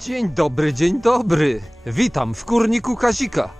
Dzień dobry, dzień dobry. Witam w kurniku Kazika.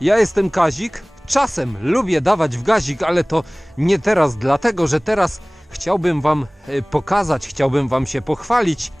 Ja jestem Kazik. Czasem lubię dawać w gazik, ale to nie teraz, dlatego że teraz chciałbym Wam e, pokazać, chciałbym Wam się pochwalić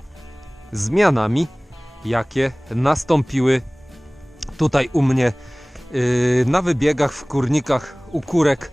zmianami, jakie nastąpiły tutaj u mnie yy, na wybiegach, w kurnikach, u kurek.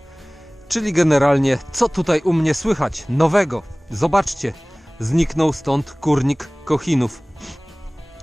Czyli generalnie, co tutaj u mnie słychać nowego. Zobaczcie, zniknął stąd kurnik Kochinów.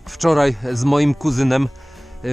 Wczoraj z moim kuzynem yy,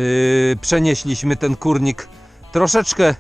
przenieśliśmy ten kurnik troszeczkę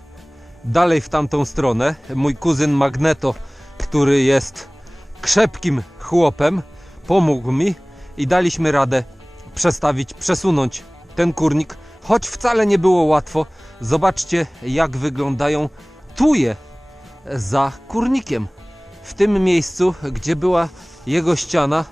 dalej w tamtą stronę. Mój kuzyn Magneto, który jest krzepkim chłopem, pomógł mi i daliśmy radę przestawić, przesunąć ten kurnik, choć wcale nie było łatwo. Zobaczcie, jak wyglądają tuje za kurnikiem. W tym miejscu, gdzie była jego ściana,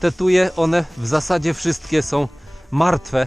te tuje, one w zasadzie wszystkie są martwe.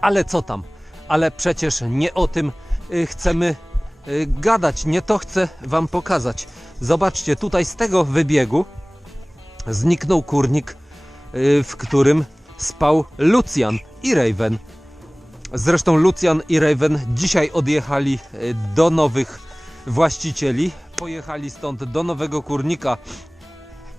Ale co tam? Ale przecież nie o tym y, chcemy y, gadać, nie to chcę Wam pokazać. Zobaczcie, tutaj z tego wybiegu zniknął kurnik, y, w którym spał Lucjan i Raven. Zresztą Lucjan i Raven dzisiaj odjechali do nowych właścicieli. Pojechali stąd do nowego kurnika.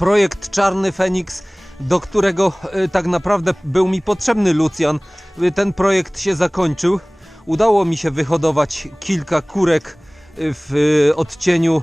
Projekt Czarny Feniks, do którego y, tak naprawdę był mi potrzebny Lucjan. Y, Ten projekt się zakończył. Udało mi się wyhodować kilka kurek y, w odcieniu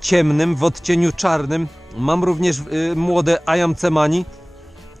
ciemnym, w odcieniu czarnym. Mam również młode Ayamcemani,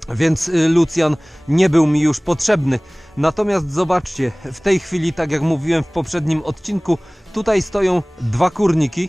więc y, Lucjan nie był mi już potrzebny. Natomiast zobaczcie, w tej chwili, tak jak mówiłem w poprzednim odcinku, tutaj stoją dwa kurniki.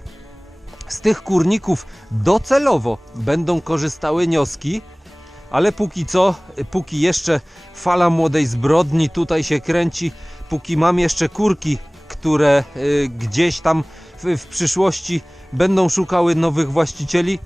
Z tych kurników docelowo będą korzystały nioski, ale póki co, póki jeszcze fala młodej zbrodni tutaj się kręci, póki mam jeszcze kurki, które y, gdzieś tam w, w przyszłości będą szukały nowych właścicieli,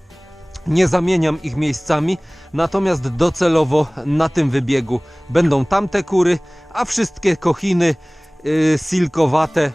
nie zamieniam ich miejscami, natomiast docelowo na tym wybiegu będą tamte kury, a wszystkie kochiny yy, silkowate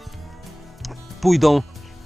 pójdą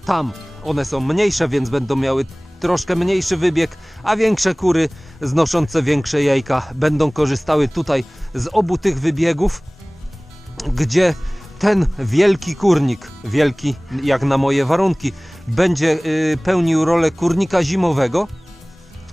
tam. One są mniejsze, więc będą miały troszkę mniejszy wybieg, a większe kury znoszące większe jajka będą korzystały tutaj z obu tych wybiegów, gdzie ten wielki kurnik, wielki jak na moje warunki, będzie yy, pełnił rolę kurnika zimowego,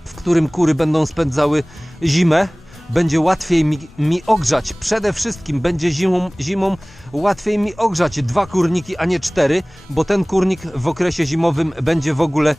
w którym kury będą spędzały zimę, będzie łatwiej mi, mi ogrzać. Przede wszystkim będzie zimą, zimą łatwiej mi ogrzać dwa kurniki, a nie cztery, bo ten kurnik w okresie zimowym będzie w ogóle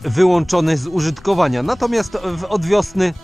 wyłączony z użytkowania. Natomiast od wiosny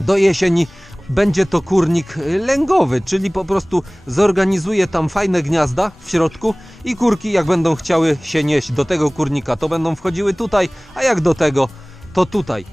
do jesieni będzie to kurnik lęgowy, czyli po prostu zorganizuje tam fajne gniazda w środku i kurki jak będą chciały się nieść do tego kurnika, to będą wchodziły tutaj, a jak do tego, to tutaj.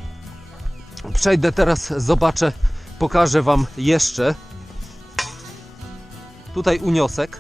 Przejdę teraz, zobaczę, pokażę Wam jeszcze. Tutaj uniosek.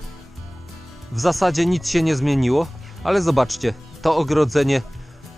W zasadzie nic się nie zmieniło, ale zobaczcie, to ogrodzenie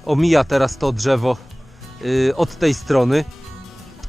omija teraz to drzewo yy, od tej strony.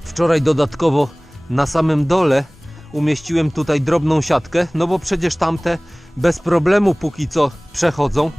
Wczoraj dodatkowo na samym dole umieściłem tutaj drobną siatkę, no bo przecież tamte bez problemu póki co przechodzą.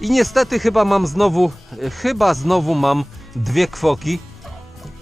I niestety chyba mam znowu, chyba znowu mam dwie kwoki.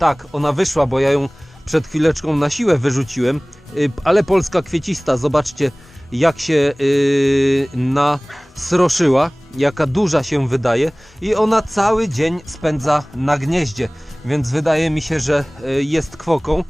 Tak, ona wyszła, bo ja ją przed chwileczką na siłę wyrzuciłem, Y, ale polska kwiecista, zobaczcie jak się yy, nasroszyła, jaka duża się wydaje. I ona cały dzień spędza na gnieździe, więc wydaje mi się, że y, jest kwoką,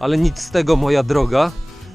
ale nic z tego moja droga,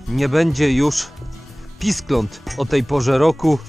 nie będzie już piskląt o tej porze roku,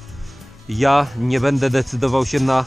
ja nie będę decydował się na,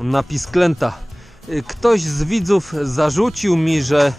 na pisklęta. Ktoś z widzów zarzucił mi, że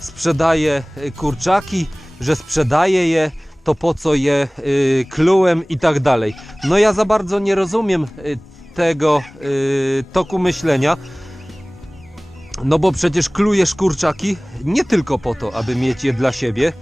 sprzedaje y, kurczaki, że sprzedaje je, to po co je y, klułem i tak dalej. No ja za bardzo nie rozumiem y, tego toku myślenia. No bo przecież klujesz kurczaki nie tylko po to, aby mieć je dla siebie,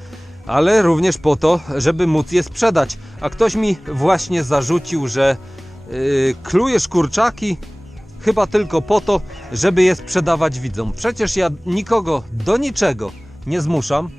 ale również po to, żeby móc je sprzedać. A ktoś mi właśnie zarzucił, że klujesz kurczaki chyba tylko po to, żeby je sprzedawać widzom. Przecież ja nikogo do niczego nie zmuszam.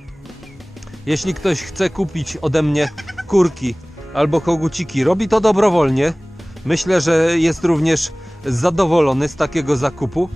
Jeśli ktoś chce kupić ode mnie kurki albo koguciki, robi to dobrowolnie. Myślę, że jest również zadowolony z takiego zakupu.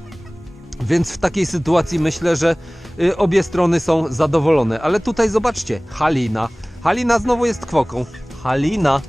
Więc w takiej sytuacji myślę, że y, obie strony są zadowolone. Ale tutaj zobaczcie, Halina. Halina znowu jest kwoką. Halina,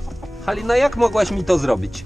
Halina, jak mogłaś mi to zrobić?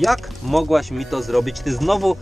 Jak mogłaś mi to zrobić? Ty znowu,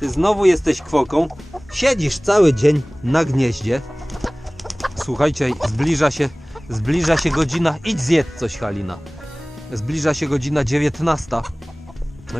ty znowu jesteś kwoką. Siedzisz cały dzień na gnieździe. Słuchajcie, zbliża się, zbliża się godzina. Idź zjedz coś, Halina. Zbliża się godzina 19.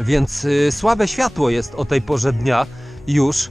Więc y, słabe światło jest o tej porze dnia już.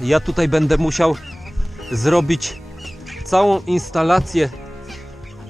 Ja tutaj będę musiał zrobić całą instalację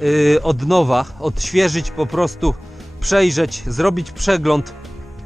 y, od nowa, odświeżyć po prostu, przejrzeć, zrobić przegląd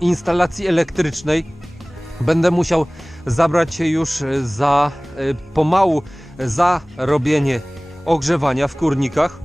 instalacji elektrycznej. Będę musiał zabrać się już za y, pomału za robienie ogrzewania w kurnikach,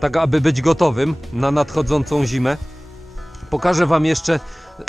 tak aby być gotowym na nadchodzącą zimę. Pokażę Wam jeszcze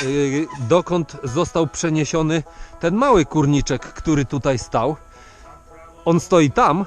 y, dokąd został przeniesiony ten mały kurniczek, który tutaj stał. On stoi tam,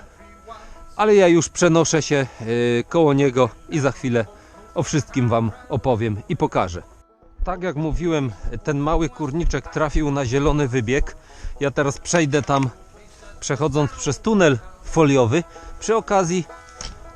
ale ja już przenoszę się y, koło niego i za chwilę o wszystkim Wam opowiem i pokażę. Tak jak mówiłem, ten mały kurniczek trafił na zielony wybieg. Ja teraz przejdę tam, przechodząc przez tunel foliowy. Przy okazji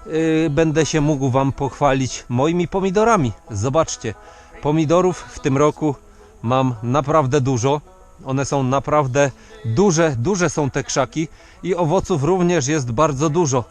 y, będę się mógł Wam pochwalić moimi pomidorami. Zobaczcie, pomidorów w tym roku mam naprawdę dużo. One są naprawdę duże, duże są te krzaki i owoców również jest bardzo dużo.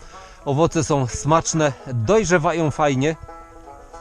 Owoce są smaczne, dojrzewają fajnie.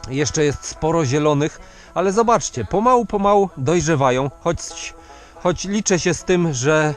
Jeszcze jest sporo zielonych, ale zobaczcie, pomału, pomału dojrzewają, choć, choć liczę się z tym, że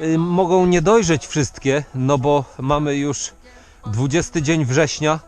y, mogą nie dojrzeć wszystkie, no bo mamy już 20 dzień września,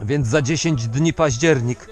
więc za 10 dni październik.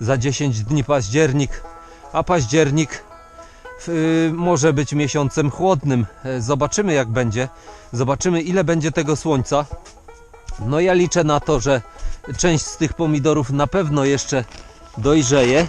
Za 10 dni październik, a październik y, może być miesiącem chłodnym. E, Zobaczymy jak będzie. Zobaczymy ile będzie tego słońca. No ja liczę na to, że część z tych pomidorów na pewno jeszcze dojrzeje.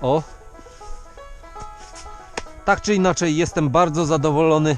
O. Tak czy inaczej jestem bardzo zadowolony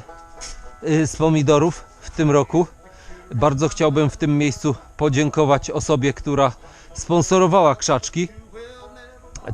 y, z pomidorów w tym roku. Bardzo chciałbym w tym miejscu podziękować osobie, która sponsorowała krzaczki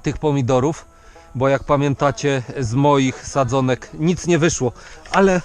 tych pomidorów, bo jak pamiętacie z moich sadzonek nic nie wyszło. Ale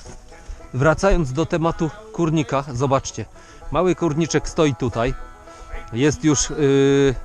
wracając do tematu kurnika, zobaczcie. Mały kurniczek stoi tutaj. Jest już, yy,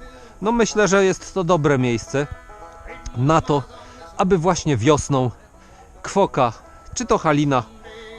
no myślę, że jest to dobre miejsce na to, aby właśnie wiosną kwoka, czy to Halina,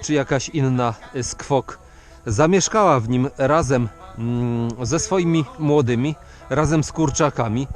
czy jakaś inna z kwok, zamieszkała w nim razem mm, ze swoimi młodymi, razem z kurczakami.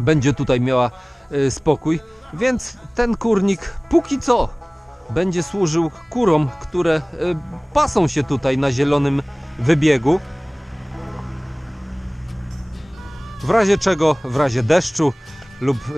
Będzie tutaj miała y, spokój, więc ten kurnik póki co będzie służył kurom, które y, pasą się tutaj na zielonym wybiegu. W razie czego, w razie deszczu lub yy,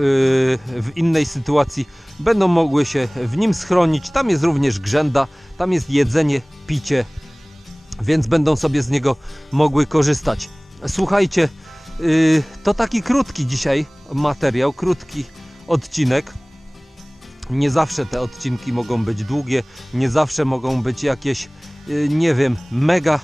w innej sytuacji będą mogły się w nim schronić. Tam jest również grzęda, tam jest jedzenie, picie, więc będą sobie z niego mogły korzystać. Słuchajcie, yy, to taki krótki dzisiaj materiał, krótki odcinek. Nie zawsze te odcinki mogą być długie, nie zawsze mogą być jakieś, yy, nie wiem, mega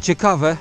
ciekawe,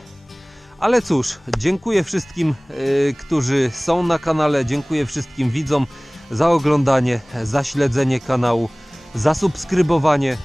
ale cóż, dziękuję wszystkim, y, którzy są na kanale, dziękuję wszystkim widzom za oglądanie, za śledzenie kanału, za subskrybowanie,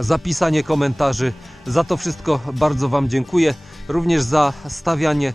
za pisanie komentarzy. Za to wszystko bardzo Wam dziękuję. Również za stawianie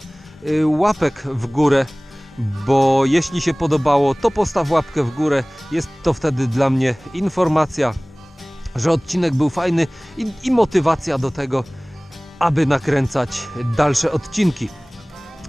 y, łapek w górę, bo jeśli się podobało, to postaw łapkę w górę. Jest to wtedy dla mnie informacja, że odcinek był fajny i, i motywacja do tego, aby nakręcać dalsze odcinki.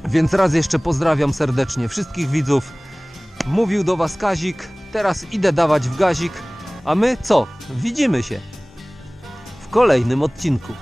Więc raz jeszcze pozdrawiam serdecznie wszystkich widzów. Mówił do Was Kazik, teraz idę dawać w gazik, a my co? Widzimy się w kolejnym odcinku.